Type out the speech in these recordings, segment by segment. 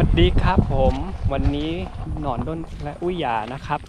วัสดีครับผมวันนี้หนอนด้นและอุ้ยหยานะครับ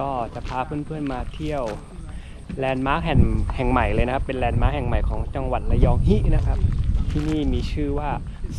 ก็จะพาเพื่อนๆมาเที่ยวแลนด์มาร์คแห่งแห่งใหม่เลยนะครับ เป็นแลนด์มาร์คแห่งใหม่ของจังหวัดระยองฮินะครับ ที่นี่มีชื่อว่า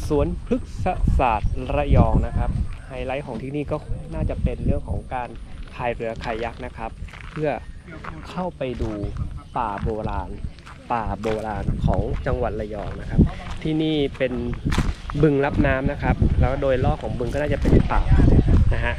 สวนพฤกษศาสตร์ระยองนะครับ ไฮไลท์ของที่นี่ก็น่าจะเป็นเรื่องของการพายเรือคายักนะครับ เพื่อเข้าไปดูป่าโบราณ ป่าโบราณของจังหวัดระยองนะครับ ที่นี่เป็นบึงรับน้ำนะครับ แล้วโดยรอบของบึงก็น่าจะเป็นป่านะฮะ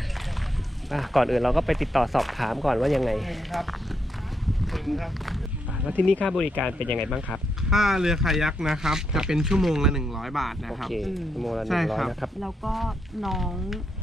อะก่อนอื่นเราก็ไปติดต่อสอบถามก่อนว่ายังไงครับถึงครับอะแล้วที่นี่ค่าบริการเป็นยังไงบ้างครับ ค่าเรือคายักนะครับ จะเป็นชั่วโมงละ 100 บาทนะโอครับเคชั่วโมงละหใช่นึ่งร้อยครับนะครับ แล้วก็น้อง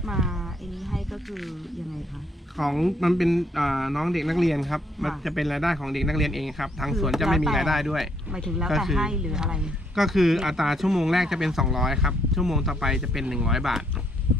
มาไอ้นี้ให้ก็คือยังไงคะ ของมันเป็นอ่าน้องเด็กนักเรียนครับค่ะมันจะเป็นรายได้ของเด็กนักเรียนเองครับ ทางคือสวนจะไม่มีแล้วแต่รายได้ด้วย หมายถึงแล้วก็แต่คือ ให้หรืออะไร ก็คืออัตราชั่วโมงแรกจะเป็น 200 ครับ ชั่วโมงต่อไปจะเป็น 100 บาท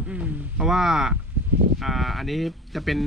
อืม เพราะว่าอ่าอันนี้จะเป็น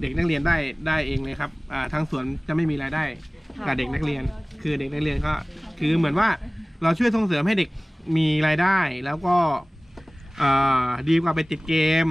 เด็กนักเรียนได้ได้เองเลยครับอ่าทางสวนจะไม่มีรายได้กับเด็กนักเรียน คือเด็กนักเรียนก็คือเหมือนว่าเราช่วยส่งเสริมให้เด็กมีรายได้แล้วก็อ่าดีกว่าไปติดเกม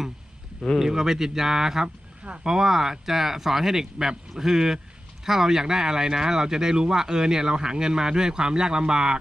อืมดีกว่าไปติดยาครับ ค่ะเพราะว่าจะสอนให้เด็กแบบคือ ถ้าเราอยากได้อะไรนะ เราจะได้รู้ว่าเออเนี่ยเราหาเงินมาด้วยความยากลำบาก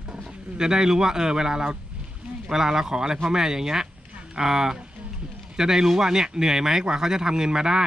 จะได้รู้ว่าเออเวลาเราเวลาเราขออะไรพ่อแม่อย่างเงี้ยอ่าจะได้รู้ว่าเนี่ยเหนื่อยไหมกว่าเขาจะทำเงินมาได้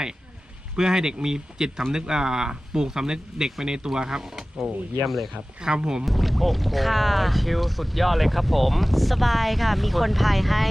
เพื่อให้เด็กมีจิตสำนึกอ่าปลูกสำนึกเด็กไปในตัวครับ โอ้เยี่ยมเลยครับ ครับผม โอ้โหค่ะ ชิลสุดยอดเลยครับผม สบายค่ะ มีคนพายให้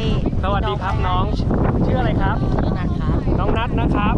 สวัสดีครับน้อง ชื่ออะไรครับ นะคะ น้องนัทนะครับ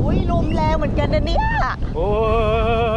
อุ้ยลมแรงเหมือนกันนะเนี่ยโอ้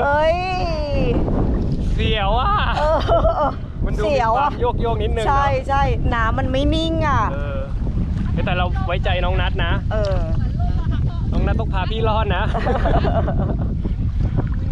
เอ้ยเสียวอะเออ มันดูเสีมียวควาอะมโยกโยกๆนิดนึงใช่เนาะใช่น้ำมันไม่นิ่งอะ เออเฮ้ยแต่เราไว้ใจน้องนัทนะ เออ น้องนัทต้องพาพี่รอดนะ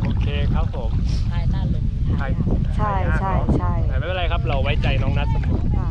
โอเคครับผมภายใต้ลมถ่ายใช่ใช่ใช่ถ่ายไม่เป็นไรครับเราไว้ใจน้องนัทเสมอ ค่ะ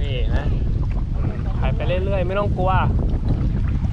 นี่นะอืมถ่ายไปเรื่อยๆ ไม่ต้องกลัว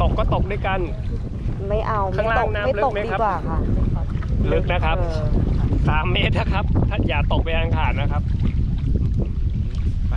ตกก็ตกด้วยกัน ไม่เอาข้าไม่งล่างตกน้ำไม่ลึกตกไหมดีครับ กว่าค่ะลึกนะครับ เออสามเมตรนะครับ ถ้าอย่าตกไปอังขาดนะครับไป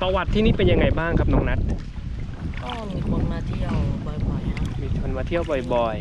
ประวัติที่นี่เป็นยังไงบ้างครับน้องนัทก็มีคนมาเที่ยวบ่อยๆครับมีคนมาเที่ยวบ่อย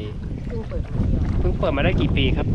เพิ่งเปิดมาเที่ยวๆ เพิ่งเปิดมาได้กี่ปีครับ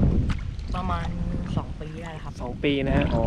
ประมาณ 2 ปีได้แล้วครับ สองปีนะฮะ อ๋อ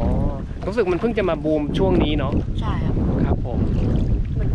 รู้สึกมันเพิ่งจะมาบูมช่วงนี้เนาะ ใช่ครับครับผม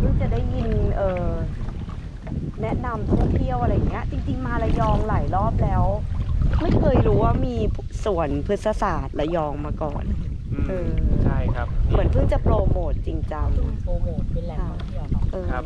เหมือนเพิ่งจะได้ยินเออแนะนำท่องเที่ยวอะไรอย่างเงี้ย จริง ๆ มาระยองหลายรอบแล้ว ไม่เคยรู้ว่ามีสวนพฤกษศาสตร์ระยองมาก่อนอืมเออ ใช่ครับเหมือนเพิ่งจะโปรโมทจริงจังเพิ่งโปรโมทเป็นแหล่งท่องเที่ยวครับเออ ครับ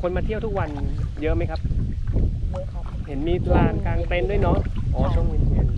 คนมาเที่ยวทุกวันเยอะไหมครับ เยอะครับเห็นมีลานกลางเต็นท์ด้วยเนาะอ๋อช่วงเย็น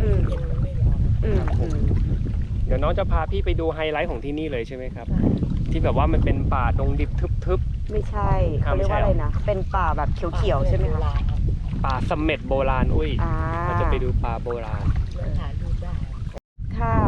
อืม เย็นมันไม่ร้อนอืมอืมๆเดี๋ยวน้องจะพาพี่ไปดูไฮไลท์ของที่นี่เลยใช่ไหมครับ ใช่ ที่แบบว่ามันเป็นป่าดงดิบทึบ ไม่ใช่เขาเรียกว่าอะไรนะ เป็นป่าแบบเขียวๆใช่ไหมโบคะราณครับๆป่าเสมเม็ดโบราณอุ้ยอ่า เราจะไปดูป่าโบราณเรื่องถ่ายรูปได้ครับค่ะ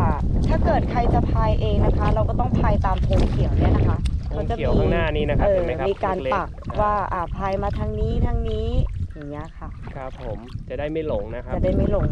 ถ้าเกิดใครจะพายเองนะคะ เราก็ต้องพายตามธงเขียวเนี่ยนะคะธงเขียวข้างหน้านี้นะครับเอเห็อนไหมครับมีการเล็กๆปักว่าอ่าพายมาทางนี้ทางนี้อย่างเงี้ยค่ะ ครับผมจะได้ไม่หลงนะครับ จะได้ไม่หลง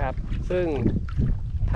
ครับ ซึ่ง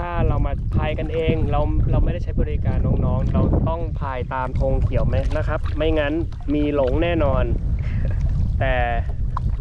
ถ้าเรามาพายกันเองเราเราไม่ได้ใช้บริการน้องๆ เราต้องพายตามธงเขียวไหมนะครับ ไม่งั้นมีหลงแน่นอน แต่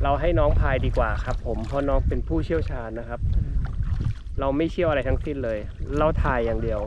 เราให้น้องพายดีกว่าครับ ผมเพราะน้องเป็นผู้เชี่ยวชาญนะครับ เราไม่เชี่ยวอะไรทั้งสิ้นเลย เราถ่ายอย่างเดียว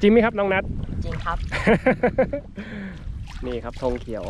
จริงไหมครับน้องนัท จริงครับ นี่ครับธงเขียว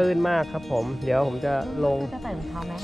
ตื้นมากครับผม เดี๋ยวผมจะลงจะใส่รองเท้าไหม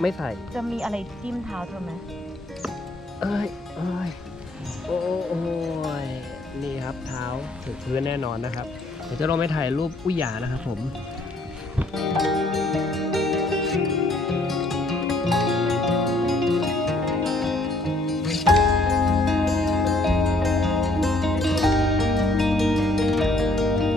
ไม่ใส่ จะมีอะไรจิ้มเท้าเธอไหมเอ้ยเอ้ยโอ้โอ้ยนี่ครับเท้าถึงพื้นแน่นอนนะครับ เดี๋ยวจะลงไปถ่ายรูปอุ้ยหยานะครับผม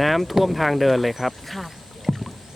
น้ำท่วมทางเดินเลยครับ ค่ะ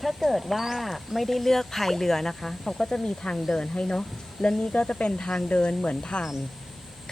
ถ้าเกิดว่าไม่ได้เลือกพายเรือนะคะ เขาก็จะมีทางเดินให้เนาะ แล้วนี่ก็จะเป็นทางเดินเหมือนผ่าน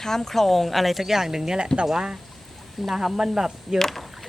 ข้ามคลองอะไรสักอย่างหนึ่งเนี่ยแหละ แต่ว่าน้ำมันแบบเยอะ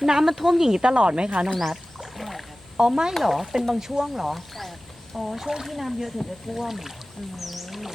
น้ำมันท่วมอย่างนี้ตลอดไหมคะน้องนัทใช่ครับอ๋อไม่เหรอ เป็นบางช่วงเหรอใช่ครับอ๋อช่วงที่น้ำเยอะถึงจะท่วมอืม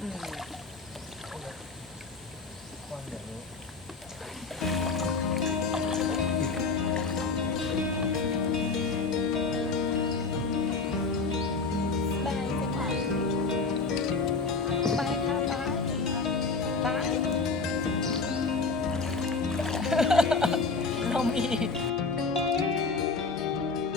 อืม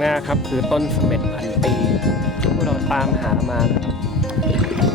หน้าครับ คือต้นเสม็ดพันปีที่พวกเราตามหามานะครับ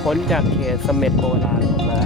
พ้นจากเขตเสม็ดโบราณออกมา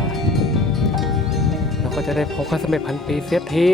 เราก็จะได้พบกับเสม็ดพันปีเสียที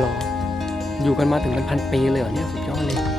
หรออยู่กันมาถึงเป็นพันปีเลยเหรอเนี่ยสุดยอดเลย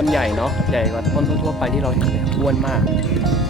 ต้นใหญ่เนาะใหญ่กว่าต้นทั่วๆไปที่เราเห็นเลยอ้วนมาก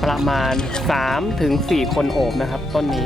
ประมาณ3ถึง4คนโอบนะครับ ต้นนี้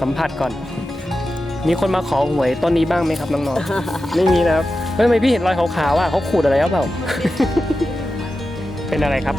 สัมผัสก่อน มีคนมาขอหวยต้นนี้บ้างไหมครับน้องๆไม่มีนะครับแล้วทำไมพี่เห็นรอยขาวๆอะเขาขูดอะไรหรือเปล่า เป็นอะไรครับ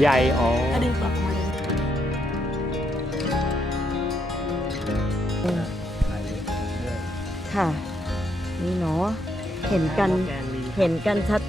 ใหญ่อ๋ออดึงปากมาเลยค่ะ นี่เนาะเห็นกัน แกงลี เห็นกันชัด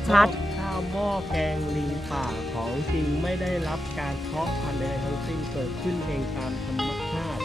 ข้าวหม้อแกงลีป่าของจริงไม่ได้รับการเพาะพันธุ์ใดๆทั้งสิ้นเกิดขึ้นเองตามธรรมชาติ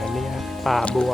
อันนี้ครับป่าบัว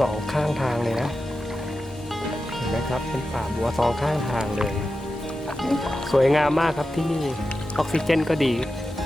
สองข้างทางเลยนะเห็นไหมครับเป็นป่าบัวสองข้างทางเลย สวยงามมากครับที่นี่ออกซิเจนก็ดี ๆ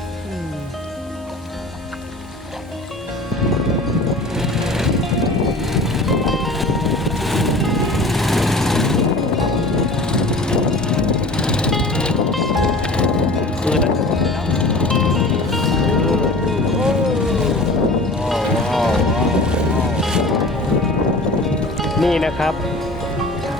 ครับ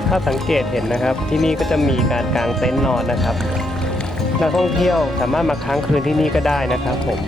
ถ้าสังเกตเห็นนะครับ ที่นี่ก็จะมีการกางเต็นท์นอนนะครับนักท่องเที่ยวสามารถมาค้างคืนที่นี่ก็ได้นะครับ ผม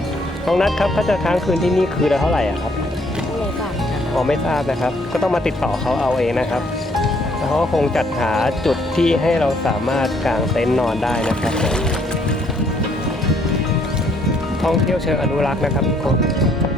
น้องนัดครับถ้าจะค้างคืนที่นี่คืนละเท่าไหร่อะครับเลยป่ะอ๋อไม่ทราบนะครับ ก็ต้องมาติดต่อเขาเอาเองนะครับแล้วเขาก็คงจัดหาจุดที่ให้เราสามารถกางเต็นท์นอนได้นะครับผมท่องเที่ยวเชิงอนุรักษ์นะครับทุกคน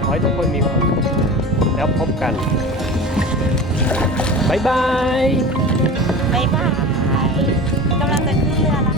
ขอให้ทุกคนมีความสุขแล้วพบกัน บายบายบายบายกำลังจะขึ้นเรือแล้ว